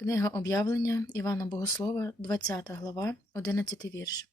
Книга об'явлення Івана Богослова, 20 глава, 11 вірш.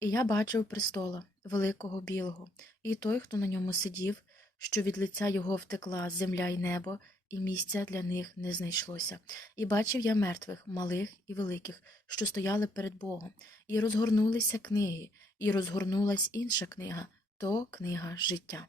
І я бачив престола, великого білого, і той, хто на ньому сидів, що від лиця його втекла земля й небо, і місця для них не знайшлося. І бачив я мертвих, малих і великих, що стояли перед Богом, і розгорнулися книги, і розгорнулась інша книга то книга життя.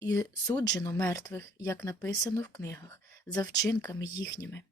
І суджено мертвих, як написано в книгах, за вчинками їхніми.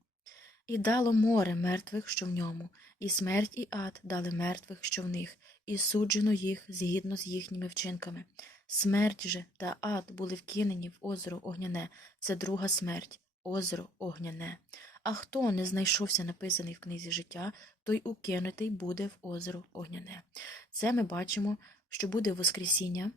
І дало море мертвих, що в ньому, і смерть і ад дали мертвих, що в них, і суджено їх згідно з їхніми вчинками. Смерть же та ад були вкинені в озеро огняне, це друга смерть, озеро огняне. А хто не знайшовся написаний в книзі життя, той укинутий буде в озеро огняне. Це ми бачимо, що буде Воскресіння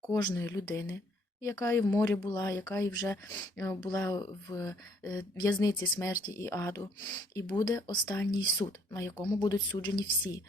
кожної людини, яка і в морі була, яка і вже е, була в е, в'язниці смерті і аду, і буде останній суд, на якому будуть суджені всі,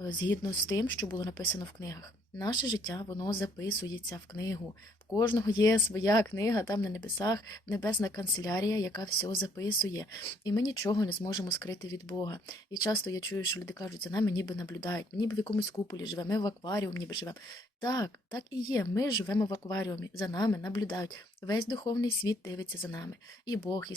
е, згідно з тим, що було написано в книгах. Наше життя воно записується в книгу. Кожного є своя книга там на небесах, небесна канцелярія, яка все записує. І ми нічого не зможемо скрити від Бога. І часто я чую, що люди кажуть, за нами ніби наблюдають, ми ніби в якомусь куполі живемо, ми в акваріумі ніби живемо. Так, так і є. Ми живемо в акваріумі, за нами наблюдають. Весь духовний світ дивиться за нами. І Бог, і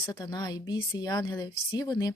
сатана, і біси, і ангели всі вони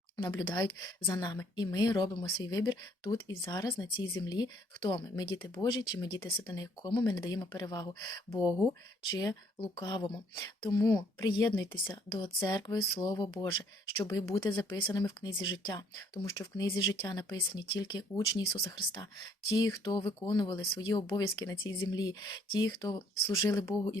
наблюдають за нами. І ми робимо свій вибір тут і зараз, на цій землі. Хто ми? Ми діти Божі чи ми діти сатани? Кому ми не даємо перевагу Богу чи лукавому? Тому приєднуйтеся до церкви Слово Боже, щоби бути записаними в книзі життя, тому що в книзі життя написані тільки учні Ісуса Христа, ті, хто виконували свої обов'язки на цій землі, ті, хто служили Богу і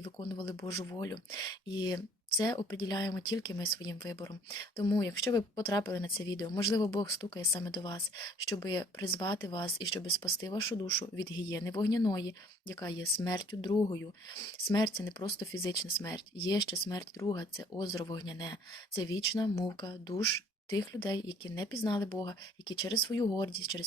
виконували Божу волю. І це оприділяємо тільки ми своїм вибором. Тому, якщо ви потрапили на це відео, можливо, Бог стукає саме до вас, щоб призвати вас і щоб спасти вашу душу від гієни вогняної, яка є смертю другою. Смерть це не просто фізична смерть, є ще смерть друга, це озеро вогняне, це вічна мука душ тих людей, які не пізнали Бога, які через свою гордість, через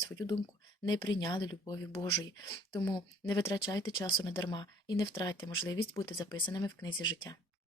свою думку не прийняли любові Божої. Тому не витрачайте часу надарма і не втратьте можливість бути записаними в книзі життя.